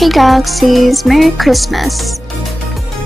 Hey Galaxies, Merry Christmas!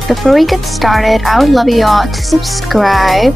Before we get started, I would love you all to subscribe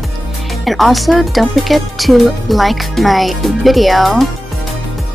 and also don't forget to like my video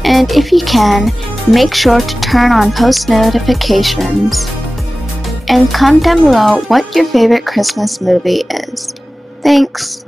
and if you can, make sure to turn on post notifications and comment down below what your favorite Christmas movie is. Thanks!